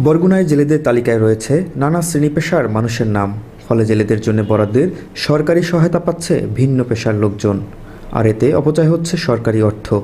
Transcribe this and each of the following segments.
বরগুনায় জেলেদের তালিকায় রয়েছে নানা শ্রেণি পেশার মানুষের নাম। ফলে জেলেদের জন্য বরাদ্দের সরকারি সহায়তা পাচ্ছে ভিন্ন পেশার লোকজন। আর এতে অপচয় হচ্ছে সরকারি অর্থ।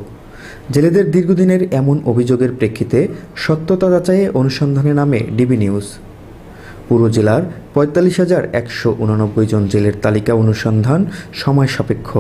জেলেদের দীর্ঘদিনের এমন অভিযোগের প্রেক্ষিতে সত্যতা যাচাইয়ে অনুসন্ধানে নামে ডিবি নিউজ। পুরো জেলার পঁয়তাল্লিশ হাজার একশো উননব্বই জন জেলের তালিকা অনুসন্ধান সময় সাপেক্ষ।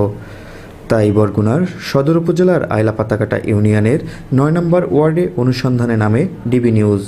তাই বরগুনার সদর উপজেলার আয়লা পাতাকাটা ইউনিয়নের নয় নম্বর ওয়ার্ডে অনুসন্ধানে নামে ডিবি নিউজ।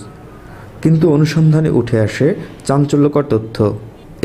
কিন্তু অনুসন্ধানে উঠে আসে চাঞ্চল্যকর তথ্য।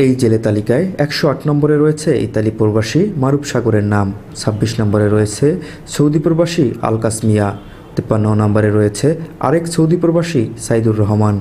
এই জেলে তালিকায় একশো আট নম্বরে রয়েছে ইতালি প্রবাসী মারুফ সাগরের নাম ছাব্বিশ নম্বরে রয়েছে সৌদি প্রবাসী আলকাস মিয়া তিপ্পান্ন নম্বরে রয়েছে আরেক সৌদি প্রবাসী সাইদুর রহমান।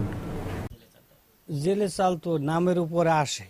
জেলে চাল তো নামের উপরে আসে।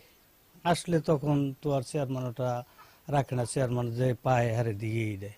আসলে তখন তো আর চেয়ারম্যান ওটা রাখে না চেয়ারম্যান যে পায় হারে দিয়েই দেয়।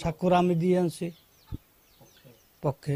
স্বাক্ষর আমি দিয়ে আনছি। পক্ষে।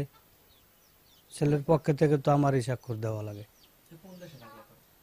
ছেলের পক্ষে থেকে তো আমারই স্বাক্ষর দেওয়া লাগে।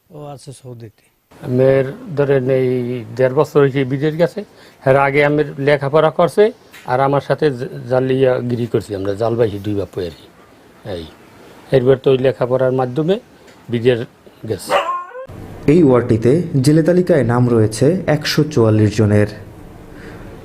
ও আছে সৌদিতে। আমের ধরেন এই দেড় বছর হয়েছে বিদেশ গেছে হ্যাঁ আগে আমের লেখাপড়া করছে আর আমার সাথে জালিয়া গিরি করছি আমরা জালবাসী দুই বাপু আর কি। এই এরবার তো ওই লেখাপড়ার মাধ্যমে বিদেশ গেছে। এই ওয়ার্ডটিতে জেলে তালিকায় নাম রয়েছে একশো চুয়াল্লিশ জনের।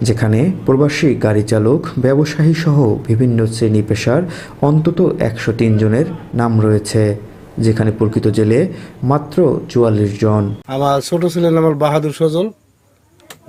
যেখানে প্রবাসী গাড়ি চালক ব্যবসায়ী সহ বিভিন্ন শ্রেণি পেশার অন্তত একশো তিন জনের নাম রয়েছে যেখানে প্রকৃত জেলে মাত্র চুয়াল্লিশ জন। আমার ছোট ছিলেন আমার বাহাদুর সজল।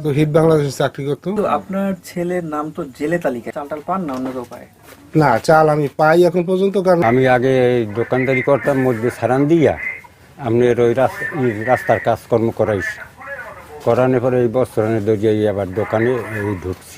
তো হিট বাংলাদেশে চাকরি করতো। আপনার ছেলের নাম তো জেলে তালিকায়। চালটাল পান না অন্য কেউ পায়? না চাল আমি পাই এখন পর্যন্ত কারণ আমি আগে এই দোকানদারি করতাম মধ্যে সারান দিয়া আপনার ওই রাস- রাস্তার কাজকর্ম করাইছি। করানোর পরে এই বস্ত্রানের দরিয়ে আবার দোকানে এই ঢুকছি।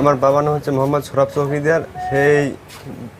আমার বাবার নাম হচ্ছে মোহাম্মদ সরাব চৌকিদার। সেই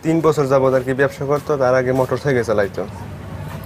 তিন বছর যাবত আর কি ব্যবসা করতো তার আগে মোটর সাইকেল চালাইতো।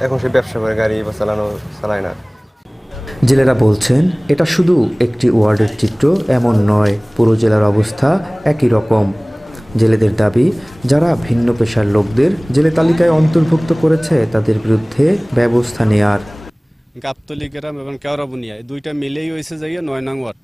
এখন সে ব্যবসা করে গাড়ি বা চালানো চালায় না। জেলেরা বলছেন এটা শুধু একটি ওয়ার্ডের চিত্র এমন নয় পুরো জেলার অবস্থা একই রকম। জেলেদের দাবি যারা ভিন্ন পেশার লোকদের জেলে তালিকায় অন্তর্ভুক্ত করেছে তাদের বিরুদ্ধে ব্যবস্থা নেয়ার। গাবতলি গ্রাম এবং কেওড়াবুনিয়া এই দুইটা মিলেই হয়েছে যাই নয় নং ওয়ার্ড।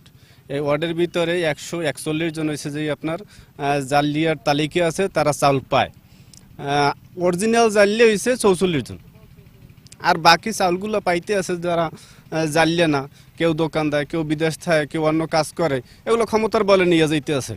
এই ওয়ার্ডের ভিতরে একশো একচল্লিশ জন হয়েছে যে আপনার আহ, জালিয়ার তালিকা আছে তারা চাউল পায়। অরিজিনাল জালিয়া হয়েছে চৌচল্লিশ জন। আর বাকি চাউলগুলো পাইতে আছে যারা জালিয়া না কেউ দোকান দেয় কেউ বিদেশ থাকে কেউ অন্য কাজ করে এগুলো ক্ষমতার বলে নিয়ে যাইতে আছে।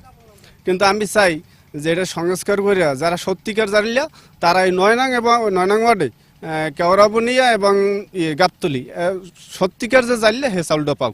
কিন্তু আমি চাই যে এটা সংস্কার করিয়া যারা সত্যিকার জানলিয়া তারা এই নয়নাং এবং নয়নাং ওয়ার্ডে কেওড়াবনিয়া এবং গাবতলি। সত্যিকার যে জানলে হে চাউলটা পাও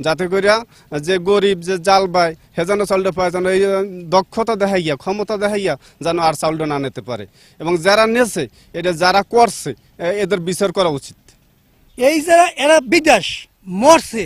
যাতে করিয়া যে গরিব, যে জাল বাই, হে যেন চাউলটা পায় যেন এই দক্ষতা দেখাইয়া, ক্ষমতা দেখাইয়া যেন আর চাউলটা না নিতে পারে। এবং যারা নেছে, এটা যারা করছে এদের বিচার করা উচিত। এই যারা, এরা বিদেশ, মরছে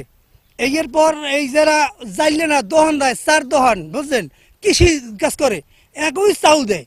এর পর এই যারা জাইলে না, দহন দেয় সার দহন বুঝলেন কৃষি কাজ করে, একই চাউল দেয়।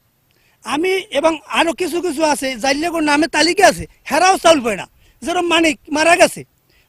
আমি এবং আরও কিছু কিছু আছে জাইলে নামে তালিকা আছে হেরাও চাউল পায় না। যেরকম মানিক মারা গেছে।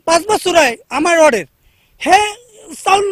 পাঁচ বছর হয় আমার অর্ডের হে চাউল,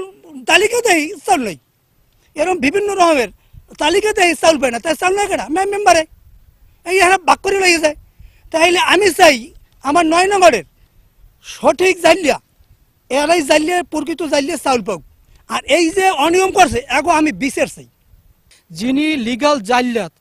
তালিকা দেয় চাউল নেই। এরকম বিভিন্ন রকমের তালিকা দেয় চাউল পায় না। তাই চাউল না কেনা? মেম্বারে এই এরা বাক করে লেগে যায়। তাইলে আমি চাই আমার নয় নম্বরের সঠিক জালিয়া এরাই জালিয়া প্রকৃত জালিয়া চাউল পাক আর এই যে অনিয়ম করছে এখন আমি বিচার চাই। যিনি লিগাল জাল্লাত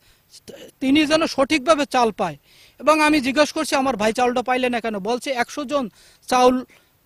তিনি যেন সঠিকভাবে চাল পায়। এবং আমি জিজ্ঞেস করছি, আমার ভাই চাউলটা পাইলে না কেন? বলছে, একশো জন চাউল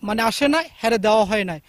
মানে আসে নাই, হেরে দেওয়া হয় নাই।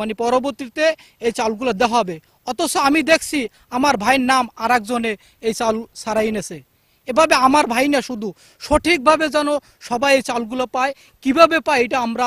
মানে পরবর্তীতে এই চাউলগুলো দেওয়া হবে। অথচ আমি দেখছি, আমার ভাইয়ের নাম আর একজনে এই চাউল সারাই এনেছে। এভাবে আমার ভাই না শুধু সঠিকভাবে যেন সবাই এই চালগুলো পায়, কীভাবে পায় এটা আমরা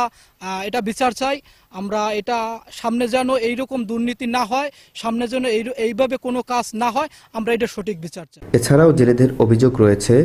এটা বিচার চাই। আমরা এটা সামনে যেন এইরকম দুর্নীতি না হয়, সামনে যেন এই, এইভাবে কোনো কাজ না হয়, আমরা এটা সঠিক বিচার চাই। এছাড়াও জেলেদের অভিযোগ রয়েছে,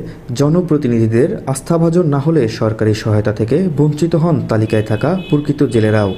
জনপ্রতিনিধিদের আস্থাভাজন না হলে সরকারি সহায়তা থেকে বঞ্চিত হন তালিকায় থাকা প্রকৃত জেলেরাও।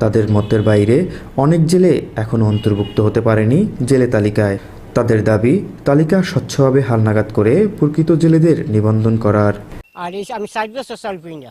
তাদের মতের বাইরে অনেক জেলে এখনও অন্তর্ভুক্ত হতে পারেনি জেলে তালিকায়। তাদের দাবি তালিকা স্বচ্ছভাবে হালনাগাদ করে প্রকৃত জেলেদের নিবন্ধন করার। আর এই আমি ষাট বছর চাল পাই না।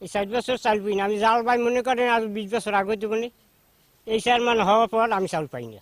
এই ষাট বছর চাল না। আমি জাল ভাই মনে করেন আর বিশ বছর আগে দেবনি এই চেয়ারম্যান হওয়ার পর আমি চাল পাই না।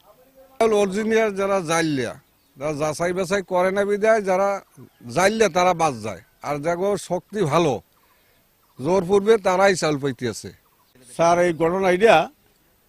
অরিজিনাল যারা জাইলিয়া যারা যাচাই বাছাই করে না বিদায় যারা জাইলিয়া তারা বাদ যায়। আর যাগো শক্তি ভালো জোর পূর্বে তারাই চাল পাইতেছে। স্যার এই ঘটনা এটা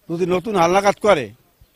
যদি নতুন হালনাকাত করে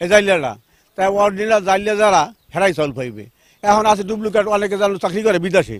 এ জাইলিয়াটা তাই অরিজিনাল জাইলিয়া যারা হেরাই চাউল পাইবে। এখন আছে ডুপ্লিকেট অনেকে যেন চাকরি করে বিদেশে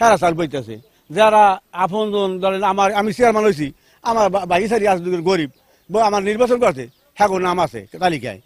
হেরা চাউল পাইতেছে। যারা আপন ধরেন আমার আমি চেয়ারম্যান হয়েছি আমার বাকি সারি আছে দুজন গরিব ব- আমার নির্বাচন করতে হ্যাঁ নাম আছে তালিকায়।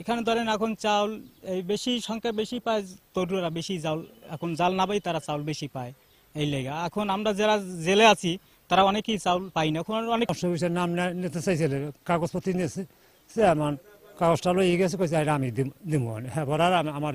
এখানে ধরেন এখন চাউল এই বেশি সংখ্যা বেশি পায় তরুরা বেশি চাউল এখন জাল না পাই তারা চাউল বেশি পায় এই লেগা। এখন আমরা যারা জেলে আছি তারা অনেকেই চাউল পাই না। এখন অনেক অফিসের নাম নিতে চাইছিল কাগজপত্র নিয়েছে সে আমার কাগজটা লই গেছে কইছে এটা আমি দিম দিব হ্যাঁ আর আমার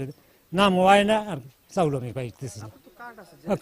নাম হয় না আর চাউল আমি পাইতেছি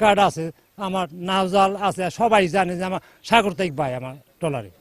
কার্ড আছে আমার নাও জাল আছে আর সবাই জানে যে আমার সাগর তাইক ভাই আমার টলারে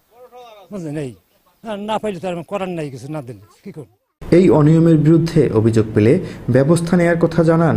বুঝলেন? এই। না পাইলে তো আর আমার করার নাই কিছু না দিলে। কি করব? এই অনিয়মের বিরুদ্ধে অভিযোগ পেলে ব্যবস্থা নেয়ার কথা জানান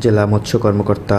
জেলা মৎস্য কর্মকর্তা।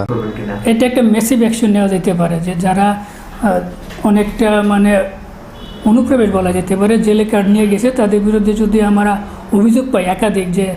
এটা একটা মেসিভ অ্যাকশন নেওয়া যেতে পারে যে যারা অনেকটা মানে অনুপ্রবেশ বলা যেতে পারে। জেলে কার্ড নিয়ে গেছে। তাদের বিরুদ্ধে যদি আমরা অভিযোগ পাই একাধিক যে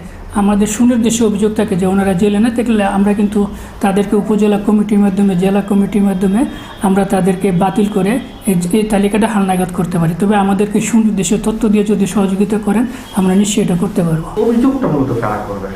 আমাদের সুনির্দিষ্ট অভিযোগ থাকে যে ওনারা জেলে না থাকলে আমরা কিন্তু তাদেরকে উপজেলা কমিটির মাধ্যমে জেলা কমিটির মাধ্যমে আমরা তাদেরকে বাতিল করে এই তালিকাটা হালনাগাদ করতে পারি। তবে আমাদেরকে সুনির্দিষ্ট তথ্য দিয়ে যদি সহযোগিতা করেন আমরা নিশ্চয়ই এটা করতে পারব। অভিযোগটা মূলত কারা করবে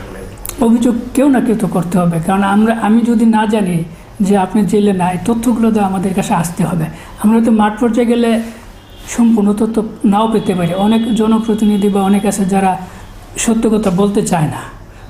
অভিযোগ কেউ না কেউ তো করতে হবে। কারণ আমরা আমি যদি না জানি যে আপনি জেলে না এই তথ্যগুলো তো আমাদের কাছে আসতে হবে। আমরা তো মাঠ পর্যায়ে গেলে সম্পূর্ণ তথ্য নাও পেতে পারি। অনেক জনপ্রতিনিধি বা অনেক আছে যারা সত্য কথা বলতে চায় না।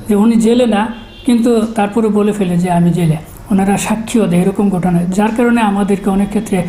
যে উনি জেলে না, কিন্তু তারপরে বলে ফেলে যে আমি জেলে। ওনারা সাক্ষীও দেয় এরকম ঘটনা। যার কারণে আমাদেরকে অনেক ক্ষেত্রে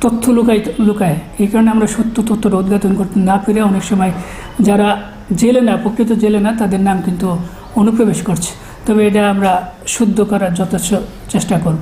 তথ্য লুকাই লুকায়। এই কারণে আমরা সত্য তথ্যটা উদ্ঘাটন করতে না পেরে অনেক সময় যারা জেলে না, প্রকৃত জেলে না, তাদের নাম কিন্তু অনুপ্রবেশ করছে। তবে এটা আমরা শুদ্ধ করার যথেষ্ট চেষ্টা করব।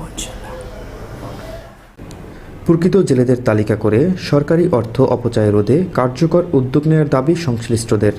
প্রকৃত জেলেদের তালিকা করে সরকারি অর্থ অপচয় রোধে কার্যকর উদ্যোগ নেওয়ার দাবি সংশ্লিষ্টদের।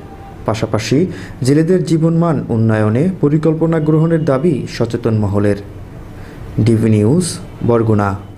পাশাপাশি জেলেদের জীবনমান উন্নয়নে পরিকল্পনা গ্রহণের দাবি সচেতন মহলের। DV news, Barguna.